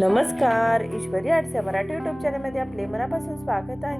नमस्कार ईश्वरी आर्ट्स या मराठी युट्यूब चॅनलमध्ये आपले मनापासून स्वागत आहे.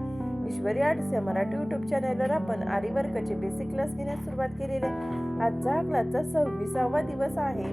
ईश्वरी आर्ट्स या मराठी युट्यूब चॅनलवर आपण आरीवर्कचे बेसिक क्लास घेण्यास सुरुवात केलेली आहे. आजचा क्लासचा सव्वीसावा दिवस आहे.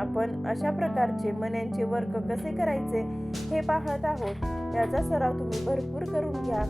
आपण अशा प्रकारचे मण्यांचे वर्क कसे करायचे हे पाहत आहोत. याचा सराव तुम्ही भरपूर करून घ्या.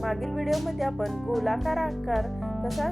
मागील व्हिडिओमध्ये आपण गोलाकार आकार कसा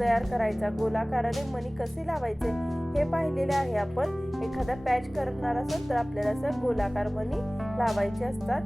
तयार करायचा? गोलाकाराने मणी कसे लावायचे? हे पाहिलेले आहे आपण. एखादा पॅच करणार असेल तर आपल्याला असं गोलाकार मणी लावायचे असतात.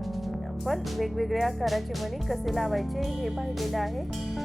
पण वेगवेगळ्या आकाराचे मणी कसे लावायचे हे पाहिलेलं आहे.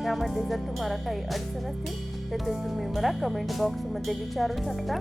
यामध्ये जर तुम्हाला काही अडचण असतील तर ते तुम्ही मला कमेंट बॉक्समध्ये विचारू शकता.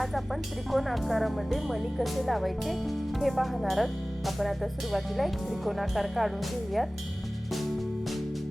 आज आपण त्रिकोण आकारामध्ये मणी कसे लावायचे हे पाहणार आहोत. आपण आता सुरुवातीला एक त्रिकोण आकार काढून घेऊयात.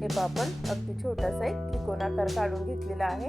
हे पहा आपण. अगदी छोटासा एक त्रिकोणाकार काढून घेतलेला आहे.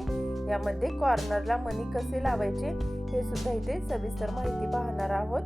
यामध्ये कॉर्नरला मनी कसे लावायचे हे सुद्धा इथे सविस्तर माहिती पाहणार आहोत.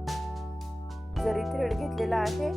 जरी थ्रेड घेतलेला आहे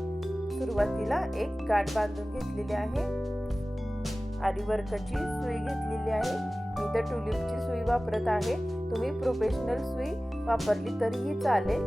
सुरुवातीला एक गाठ बांधून घेतलेली आहे. आरी वर्कची सुई घेतलेली आहे. मी तर ट्युलिपची सुई वापरत आहे. तुम्ही प्रोफेशनल सुई वापरली तरीही चालेल.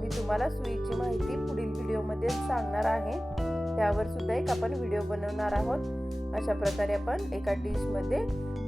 मी तुम्हाला सुईची माहिती पुढील व्हिडिओमध्ये सांगणार आहे. त्यावर सुद्धा एक आपण व्हिडिओ बनवणार आहोत. अशा प्रकारे आपण एका डिशमध्ये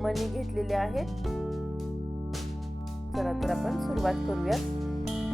मनी घेतलेले आहेत चला तर आपण सुरुवात करूयात.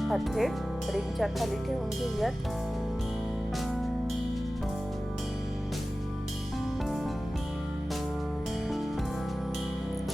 हा थेट रिंगच्या खाली ठेवून घेऊयात.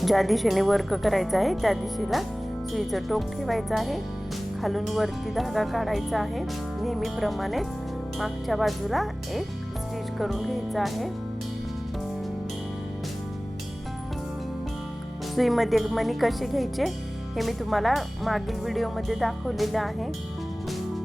ज्या दिशेने वर्क करायचं आहे त्या दिशेला सुईचं टोक ठेवायचं आहे. खालून वरती धागा काढायचा आहे. नेहमीप्रमाणे मागच्या बाजूला एक स्टिच करून घ्यायचा आहे. सुईमध्ये मनी कसे घ्यायचे हे मी तुम्हाला मागील व्हिडिओमध्ये दाखवलेलं आहे.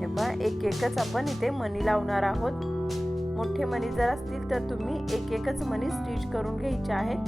तेव्हा एक एकच आपण इथे मनी लावणार आहोत. मोठे मनी जर असतील तर तुम्ही एक एकच मनी स्टिच करून घ्यायचे आहेत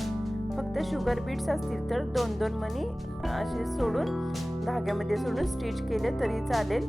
फक्त शुगर बीट्स असतील तर दोन दोन मनी असे सोडून धाग्यामध्ये सोडून स्टिच केले तरी चालेल.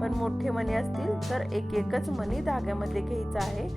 पण मोठे मणी असतील तर एक एकच मणी धाग्यामध्ये घ्यायचा आहे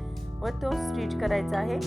व तो स्टिच करायचा आहे.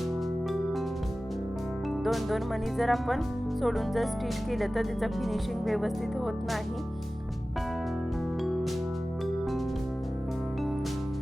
दोन दोन मणी जर आपण सोडून जर स्टिच केलं तर त्याचं फिनिशिंग व्यवस्थित होत नाही.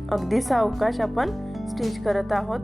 अगदी सावकाश आपण स्टिच करत आहोत.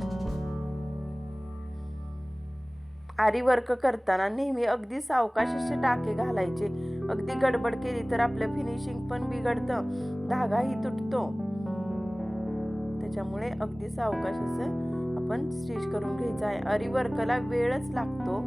आरी वर्क करताना नेहमी अगदी सावकाश असे टाके घालायचे. अगदी गडबड केली तर आपलं फिनिशिंग पण बिघडतं. धागाही तुटतो. त्याच्यामुळे अगदी सावकाश असं आपण स्टिच करून घ्यायचं आहे. अरीवर्कला वेळच लागतो.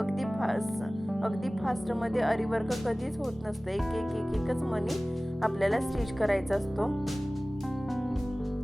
अगदी फास्ट अगदी फास्टमध्ये अरीवर्क कधीच होत नसतं. एक एक एक एकच मनी आपल्याला स्टिच करायचा असतो.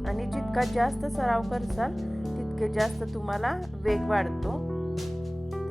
आणि जितका जास्त सराव करसाल तितके जास्त तुम्हाला वेग वाढतो.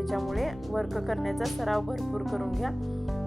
त्याच्यामुळे वर्क करण्याचा सराव भरपूर करून घ्या.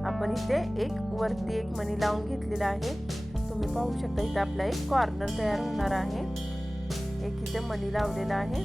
आपण इथे एक वरती एक मणी लावून घेतलेला आहे. तुम्ही पाहू शकता इथे आपला एक कॉर्नर तयार होणार आहे. एक इथे मणी लावलेला आहे.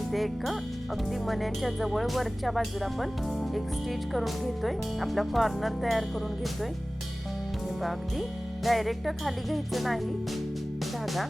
इथे एक अगदी मण्यांच्या जवळ वरच्या बाजूला आपण एक स्टिच करून घेतोय. आपला कॉर्नर तयार करून घेतोय. हे पहा अगदी डायरेक्ट खाली घ्यायचं नाही. धागा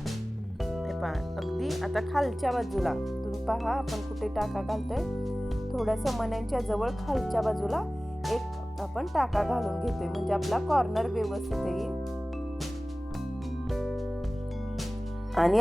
हे पहा अगदी आता खालच्या बाजूला. तुम्ही पहा आपण कुठे टाका घालतोय. थोड्याशा मण्यांच्या जवळ खालच्या बाजूला एक आपण टाका घालून घेतोय. म्हणजे आपला कॉर्नर व्यवस्थित येईल. आणि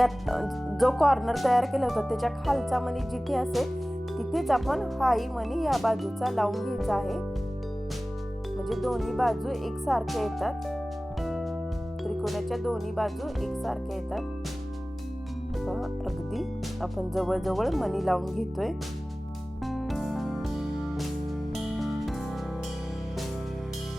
जो कॉर्नर तयार केला होता त्याच्या खालचा मणी जिथे असेल तिथेच आपण हाई मनी या बाजूचा लावून घ्यायचा आहे. म्हणजे दोन्ही बाजू एकसारख्या येतात. त्रिकोणाच्या दोन्ही बाजू एकसारख्या येतात. अगदी आपण जवळजवळ मनी लावून घेतोय.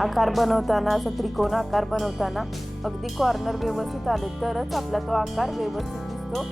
आकार बनवताना असं त्रिकोण आकार बनवताना अगदी कॉर्नर व्यवस्थित आले तरच आपला तो आकार व्यवस्थित दिसतो.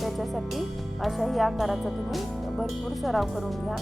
त्याच्यासाठी अशाही आकाराचा तुम्ही भरपूर सराव करून घ्या.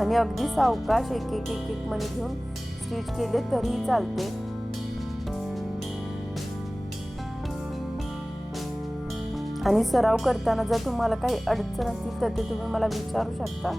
आणि अगदी सावकाश एक एक एक एक मणी घेऊन स्टिच केले तरीही चालते. आणि सराव करताना जर तुम्हाला काही अडचण असतील तर ते तुम्ही मला विचारू शकता.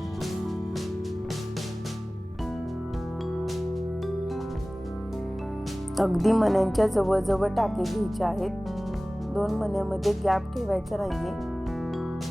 अगदी मण्यांच्या जवळजवळ टाके घ्यायचे आहेत. दोन मण्यामध्ये गॅप ठेवायचा आहे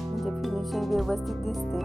म्हणजे फिनिशिंग व्यवस्थित दिसते.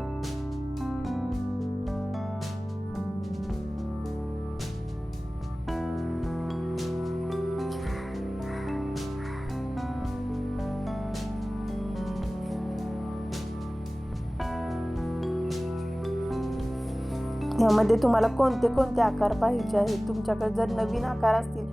यामध्ये तुम्हाला कोणते कोणते आकार पाहिजे आहेत? तुमच्याकडे जर नवीन आकार असतील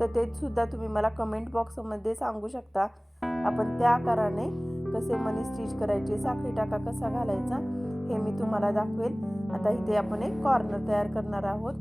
तर ते सुद्धा तुम्ही मला कमेंट बॉक्समध्ये सांगू शकता. आपण त्या आकाराने कसे मनी स्टिच करायचे साखळी टाका कसा घालायचा हे मी तुम्हाला दाखवेल. आता इथे आपण एक कॉर्नर तयार करणार आहोत.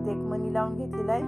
इथे एक मनी लावून घेतलेला आहे.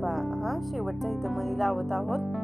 हा शेवटचा इथं मनी लावत आहोत.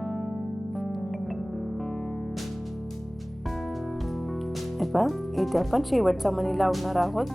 इथे आपण शेवटचा मणी लावणार आहोत.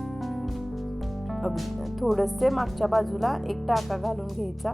अग थोडंसे मागच्या बाजूला एक टाका घालून घ्यायचा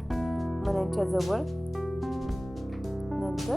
मण्यांच्या जवळ. नंतर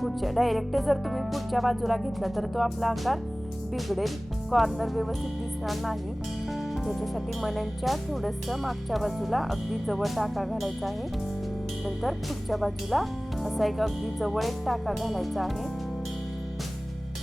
पुढच्या डायरेक्ट जर तुम्ही पुढच्या बाजूला घेतला तर तो आपला आकार बिघडेल कॉर्नर व्यवस्थित दिसणार नाही. त्याच्यासाठी मण्यांच्या थोडंसं मागच्या बाजूला अगदी जवळ टाका घालायचा आहे. नंतर पुढच्या बाजूला असा एक अगदी जवळ एक टाका घालायचा आहे.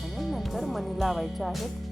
आणि नंतर मणी लावायच्या आहेत.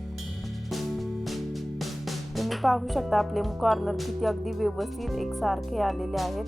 तुम्ही पाहू शकता आपले कॉर्नर किती अगदी व्यवस्थित एकसारखे आलेले आहेत.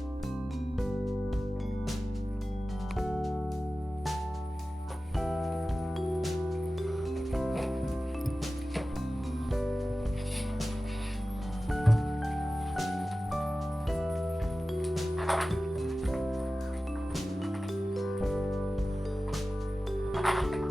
you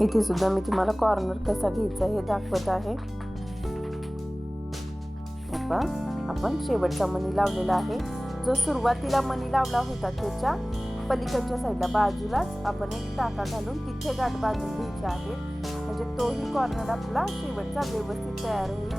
सुद्धा मी तुम्हाला कॉर्नर कसा घ्यायचा हे दाखवत आहे. आपण शेवटचा मनी लावलेला आहे. जो सुरुवातीला मनी लावला होता त्याच्या पलीकडच्या साईडला बाजूलाच आपण एक टाका घालून तिथे गाठ बांधून घ्यायची आहे. म्हणजे तोही कॉर्नर आपला शेवटचा व्यवस्थित तयार होईल.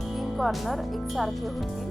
तीन कॉर्नर एकसारखे होतील.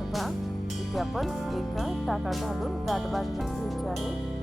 बघा इथे आपण एक टाका घालून गाठ बांधून घ्यायची आहे.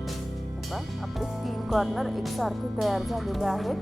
बघा आपले तीन कॉर्नर एकसारखे तयार झालेले आहेत.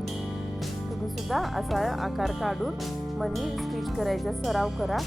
तुम्ही सुद्धा असा आकार काढून मनी स्टिच करायचा सराव करा.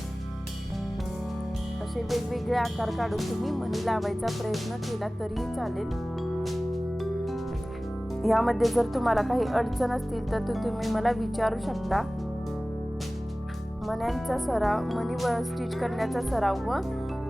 असे वेगवेगळे आकार काढून तुम्ही मनी लावायचा प्रयत्न केला तरीही चालेल. यामध्ये जर तुम्हाला काही अडचण असतील तर तुम्ही मला विचारू शकता. मण्यांचा सराव मनी व स्टिच करण्याचा सराव व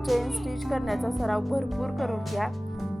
चेन स्टिच करण्याचा सराव भरपूर करून घ्या.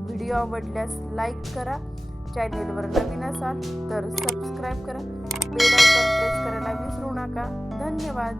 व्हिडिओ आवडल्यास लाईक करा. चॅनेलवर नवीन असाल तर सबस्क्राईब करा. बेल आयकॉन प्रेस करायला विसरू नका. धन्यवाद.